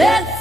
Let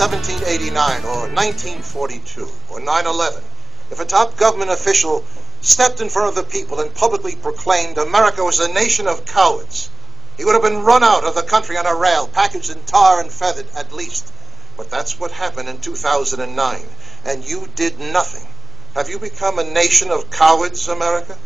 1789 or 1942 or 9-11 if a top government official stepped in front of the people and publicly proclaimed America was a nation of cowards? He would have been run out of the country on a rail, packaged in tar and feathered at least. But that's what happened in 2009, and you did nothing. Have you become a nation of cowards, America?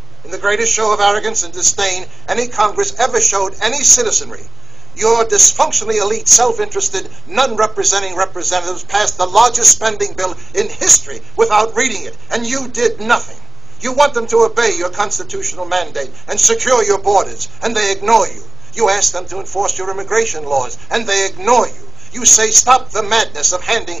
In the greatest show of arrogance and disdain any Congress ever showed any citizenry, your dysfunctionally elite, self-interested, non-representing representatives passed the largest spending bill in history without reading it, and you did nothing. You want them to obey your constitutional mandate and secure your borders, and they ignore you. You ask them to enforce your immigration laws, and they ignore you. You say stop the madness of handing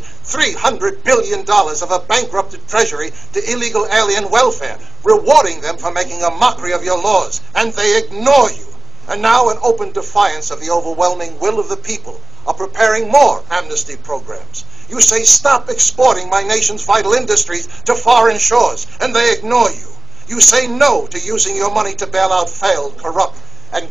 $300 billion of a bankrupted treasury to illegal alien welfare, rewarding them for making a mockery of your laws, and they ignore you. And now, in open defiance of the overwhelming will of the people, are preparing more amnesty programs. You say stop exporting my nation's vital industries to foreign shores, and they ignore you. You say no to using your money to bail out failed, corrupt, and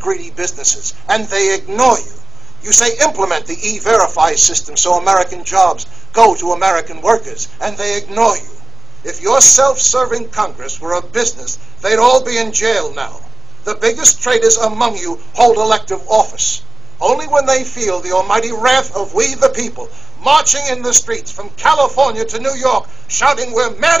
greedy businesses, and they ignore you. You say implement the e-verify system so American jobs go to American workers, and they ignore you. If your self-serving Congress were a business, they'd all be in jail now. The biggest traitors among you hold elective office. Only when they feel the almighty wrath of we the people marching in the streets from California to New York shouting we're mad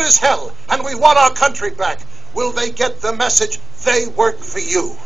as hell and we want our country back will they get the message they work for you.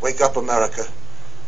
Wake up, America.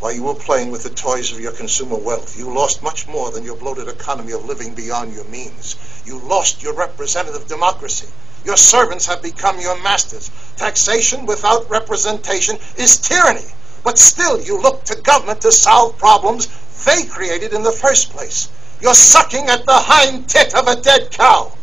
While you were playing with the toys of your consumer wealth, you lost much more than your bloated economy of living beyond your means. You lost your representative democracy. Your servants have become your masters. Taxation without representation is tyranny. But still, you look to government to solve problems they created in the first place. You're sucking at the hind tit of a dead cow.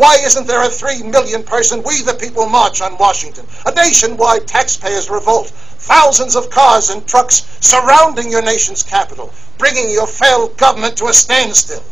Why isn't there a three million person We the People march on Washington? A nationwide taxpayers revolt. Thousands of cars and trucks surrounding your nation's capital, bringing your failed government to a standstill.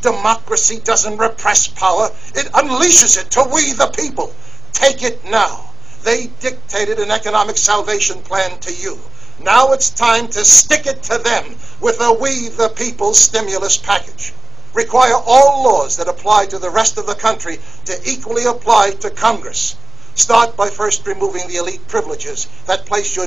Democracy doesn't repress power, it unleashes it to we the people. Take it now. They dictated an economic salvation plan to you. Now it's time to stick it to them with a we the people stimulus package. Require all laws that apply to the rest of the country to equally apply to Congress. Start by first removing the elite privileges that place your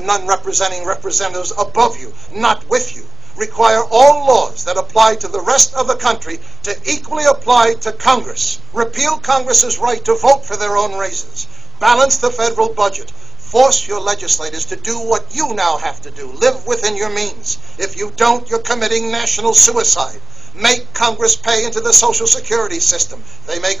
non-representing representatives above you, not with you. Require all laws that apply to the rest of the country to equally apply to Congress. Repeal Congress's right to vote for their own raises. Balance the federal budget. Force your legislators to do what you now have to do. Live within your means. If you don't, you're committing national suicide. Make Congress pay into the Social Security system. They make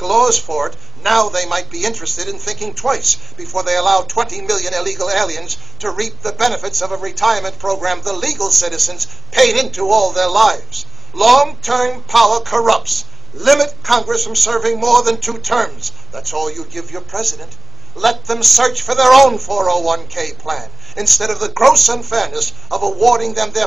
laws for it. Now they might be interested in thinking twice before they allow 20 million illegal aliens to reap the benefits of a retirement program the legal citizens paid into all their lives. Long-term power corrupts. Limit Congress from serving more than two terms. That's all you give your president. Let them search for their own 401k plan instead of the gross unfairness of awarding them their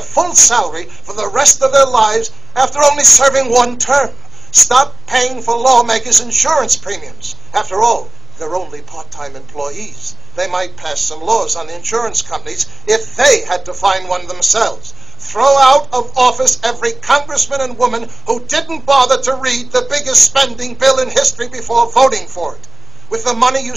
full salary for the rest of their lives after only serving one term. Stop paying for lawmakers' insurance premiums. After all, they're only part-time employees. They might pass some laws on the insurance companies if they had to find one themselves. Throw out of office every congressman and woman who didn't bother to read the biggest spending bill in history before voting for it. With the money you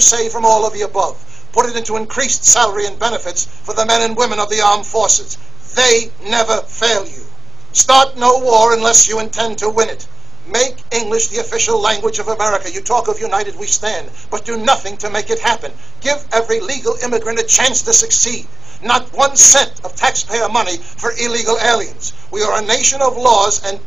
save from all of the above, put it into increased salary and benefits for the men and women of the armed forces. They never fail you. Start no war unless you intend to win it. Make English the official language of America. You talk of united we stand, but do nothing to make it happen. Give every legal immigrant a chance to succeed. Not one cent of taxpayer money for illegal aliens. We are a nation of laws and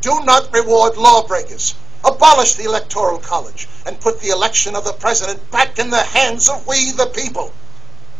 do not reward lawbreakers. Abolish the Electoral College and put the election of the president back in the hands of we the people.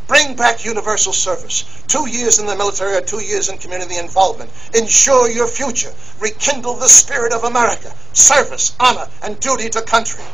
Bring back universal service. Two years in the military or two years in community involvement. Ensure your future. Rekindle the spirit of America. Service, honor, and duty to country.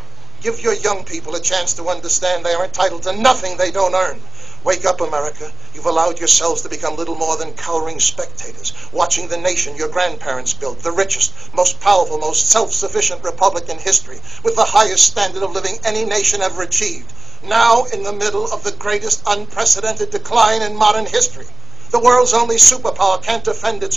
Give your young people a chance to understand they are entitled to nothing they don't earn. Wake up, America. You've allowed yourselves to become little more than cowering spectators, watching the nation your grandparents built, the richest, most powerful, most self-sufficient republic in history, with the highest standard of living any nation ever achieved. Now in the middle of the greatest unprecedented decline in modern history. The world's only superpower can't defend its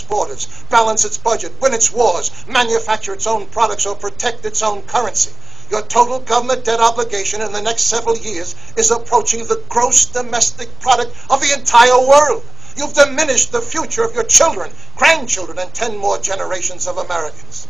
borders, balance its budget, win its wars, manufacture its own products, or protect its own currency. Your total government debt obligation in the next several years is approaching the gross domestic product of the entire world. You've diminished the future of your children, grandchildren, and 10 more generations of Americans.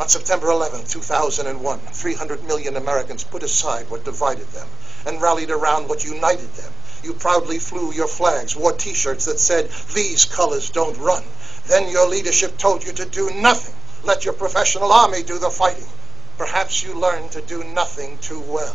On September 11, 2001, 300 million Americans put aside what divided them and rallied around what united them. You proudly flew your flags, wore t-shirts that said, these colors don't run. Then your leadership told you to do nothing. Let your professional army do the fighting. Perhaps you learned to do nothing too well.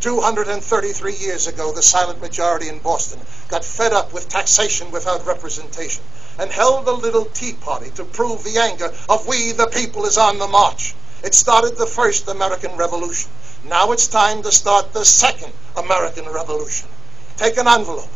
233 years ago, the silent majority in Boston got fed up with taxation without representation and held a little tea party to prove the anger of we the people is on the march. It started the first American Revolution. Now it's time to start the second American Revolution. Take an envelope,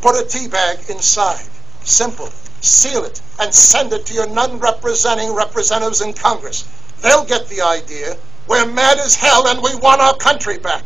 put a tea bag inside. Simple. Seal it and send it to your non-representing representatives in Congress. They'll get the idea. We're mad as hell and we want our country back.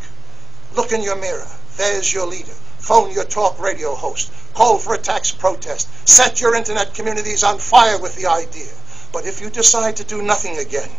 Look in your mirror. There's your leader. Phone your talk radio host. Call for a tax protest. Set your internet communities on fire with the idea. But if you decide to do nothing again,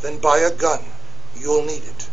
then buy a gun. You'll need it.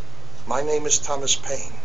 My name is Thomas Paine.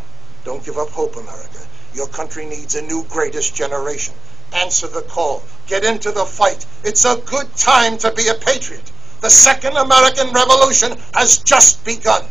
Don't give up hope, America. Your country needs a new greatest generation. Answer the call. Get into the fight. It's a good time to be a patriot. The second American Revolution has just begun.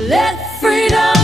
Let freedom